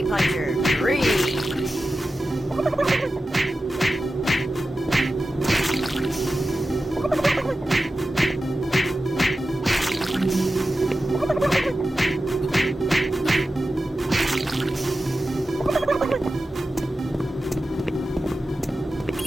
Turkey Puncher 3.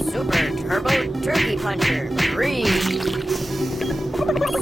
Super Turbo Turkey Puncher 3.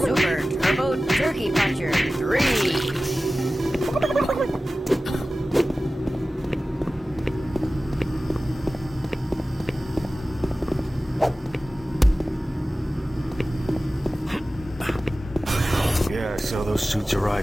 Super Turbo Turkey Puncher 3.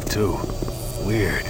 Too. Weird.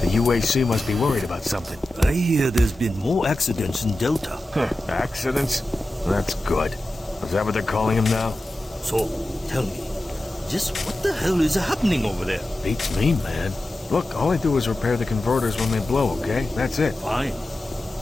The UAC must be worried about something. I hear there's been more accidents in Delta. Huh, accidents? That's good. Is that what they're calling them now? So, tell me, just what the hell is happening over there? Beats me, man. Look, all I do is repair the converters when they blow, okay? That's it. Fine.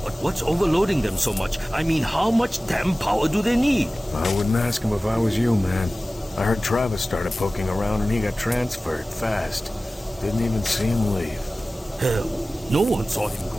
But what's overloading them so much? I mean, how much damn power do they need? I wouldn't ask him if I was you, man. I heard Travis started poking around and he got transferred fast. Didn't even see him leave. Hell, no one saw him go.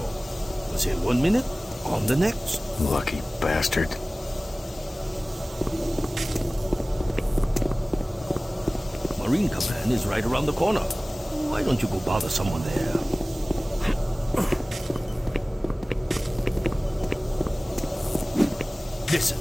Was here one minute, on the next. Lucky bastard. Marine Command is right around the corner. Why don't you go bother someone there? Listen,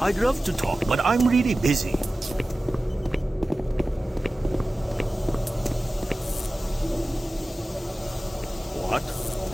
I'd love to talk, but I'm really busy. What?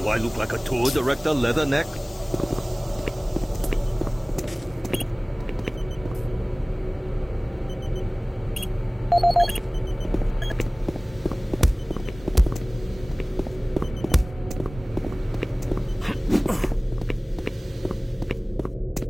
Do I look like a tour director, Leatherneck?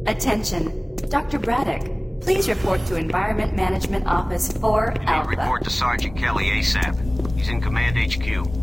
Attention. Dr. Braddock, please report to Environment Management Office 4 You need Alpha. report to Sergeant Kelly ASAP. He's in Command HQ.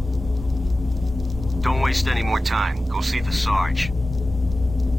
Don't waste any more time. Go see the Sarge.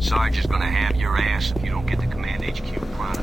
Sarge is gonna have your ass if you don't get to Command HQ pronto.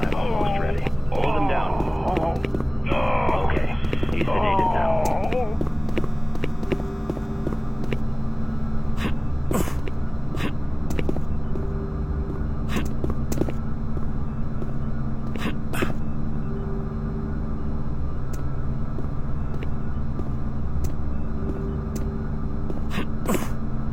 I'm almost ready. Hold him down. Oh. Okay, he's sedated now.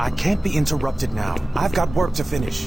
I can't be interrupted now. I've got work to finish.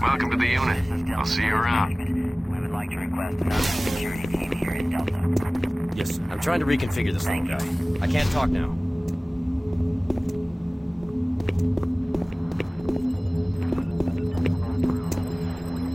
Welcome to the unit. I'll see you around. We would like to request another security team here in Delta. Yes, I'm trying to reconfigure this little guy. I can't talk now.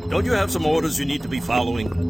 Don't you have some orders you need to be following?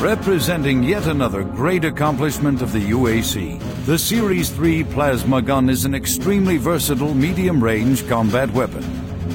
Representing yet another great accomplishment of the UAC, the Series 3 plasma gun is an extremely versatile medium range combat weapon.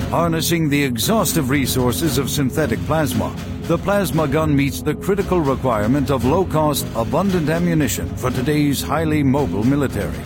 Harnessing the exhaustive resources of synthetic plasma, the plasma gun meets the critical requirement of low cost, abundant ammunition for today's highly mobile military.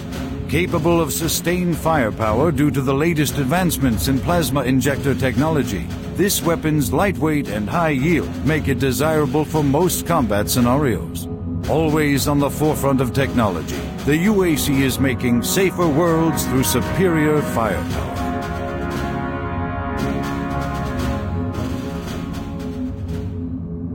Capable of sustained firepower due to the latest advancements in plasma injector technology, this weapon's lightweight and high yield make it desirable for most combat scenarios. Always on the forefront of technology, the UAC is making safer worlds through superior firepower.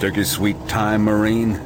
Took your sweet time, Marine?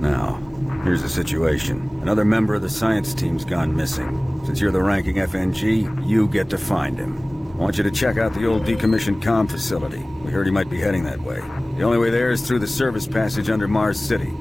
Now, here's the situation. Another member of the science team's gone missing. Since you're the ranking FNG, you get to find him. I want you to check out the old decommissioned com facility. We heard he might be heading that way. The only way there is through the service passage under Mars City.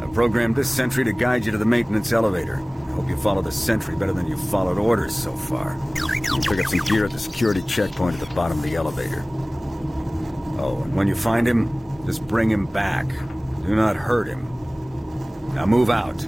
I've programmed this sentry to guide you to the maintenance elevator. I hope you follow the sentry better than you've followed orders so far. You pick up some gear at the security checkpoint at the bottom of the elevator. Oh, and when you find him, just bring him back. Do not hurt him. Now move out.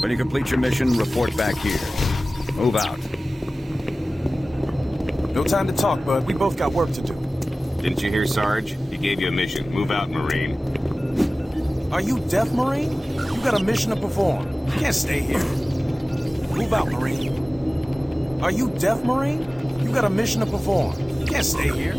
When you complete your mission, report back here. Move out. No time to talk, bud. We both got work to do. Didn't you hear, Sarge? He gave you a mission. Move out, Marine. Are you deaf, Marine? You got a mission to perform. You can't stay here. Move out, Marine. Are you deaf, Marine? You got a mission to perform. You can't stay here.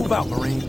Move out, Marine.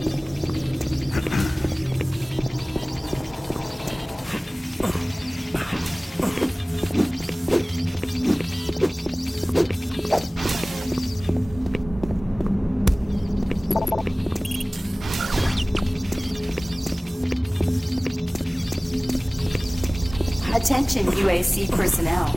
Attention UAC personnel.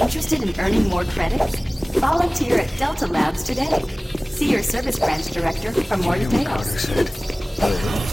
Interested in earning more credits? Volunteer at Delta Labs today. See your service branch director for more Carter details. said.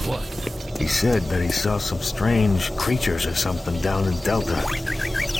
What? He said that he saw some strange creatures or something down in Delta.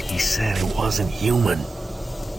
He said it wasn't human.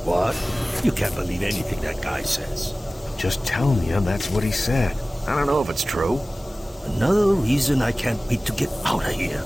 What? You can't believe anything that guy says. Just telling you, that's what he said. I don't know if it's true. Another reason I can't wait to get out of here.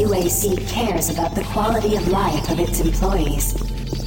UAC cares about the quality of life of its employees.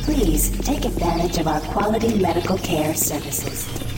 Please take advantage of our quality medical care services.